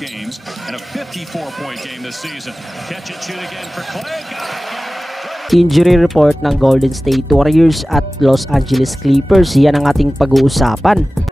games and a 54-point game this season. Catch and shoot again for Clay. It. Injury report ng Golden State Warriors at Los Angeles Clippers. Yan ang ating pag-uusapan.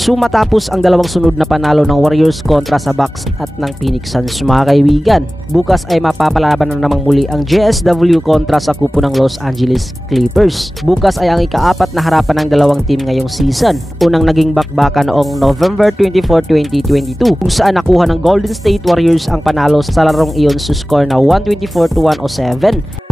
So matapos ang dalawang sunod na panalo ng Warriors kontra sa Bucks at ng Phoenix Suns mga kaibigan, bukas ay mapapalaban na namang muli ang JSW kontra sa kupo ng Los Angeles Clippers. Bukas ay ang ikaapat na harapan ng dalawang team ngayong season. Unang naging bakbakan noong November 24, 2022 kung saan nakuha ng Golden State Warriors ang panalo sa larong iyon sa score na 124 to 107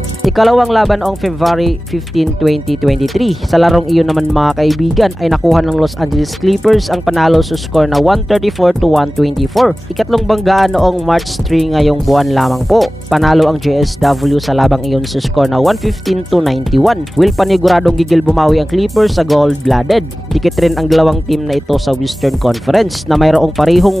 Ikalawang laban noong February 15, 2023. Sa larong iyon naman mga kaibigan ay nakuha ng Los Angeles Clippers ang panalo sa score na 134 to 124. Ikatlong banggaan noong March 3 ngayong buwan lamang po. Panalo ang JSW sa labang iyon sa score na 115 to 91. Will paniguradong gigil bumawi ang Clippers sa gold-blooded. Dikit rin ang dalawang team na ito sa Western Conference na mayroong parehong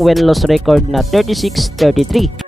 win-loss record na 36-33.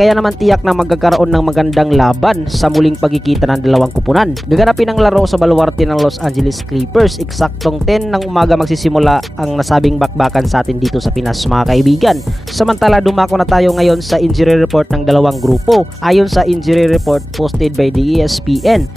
Kaya naman tiyak na magkakaroon ng magandang laban sa muling pagkikita ng dalawang kupunan. Gaganapin ang laro sa baluarte ng Los Angeles Clippers. Eksaktong 10 ng umaga magsisimula ang nasabing bakbakan sa atin dito sa Pinas mga kaibigan. Samantala dumako na tayo ngayon sa injury report ng dalawang grupo. Ayon sa injury report posted by the ESPN,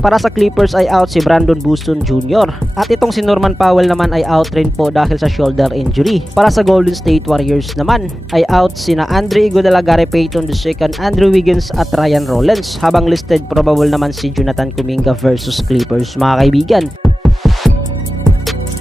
para sa Clippers ay out si Brandon Boston Jr. At itong si Norman Powell naman ay out rin po dahil sa shoulder injury. Para sa Golden State Warriors naman ay out sina Andre Iguodala, Gary Payton II, Andrew Wiggins at Ryan Rollins habang listed probable naman si Jonathan Kuminga versus Clippers mga kaibigan.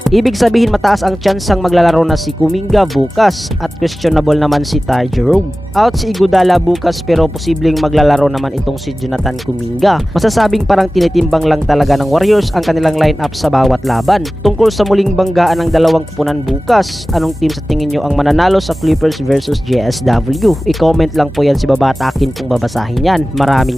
Ibig sabihin mataas ang tsansang maglalaro na si Kuminga bukas at questionable naman si Ty Jerome. Out si Igudala bukas pero posibleng maglalaro naman itong si Jonathan Kuminga. Masasabing parang tinitimbang lang talaga ng Warriors ang kanilang lineup sa bawat laban. Tungkol sa muling banggaan ng dalawang kupunan bukas, anong team sa tingin nyo ang mananalo sa Clippers versus JSW? I-comment lang po yan si Babatakin kung babasahin yan. Maraming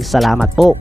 salamat po.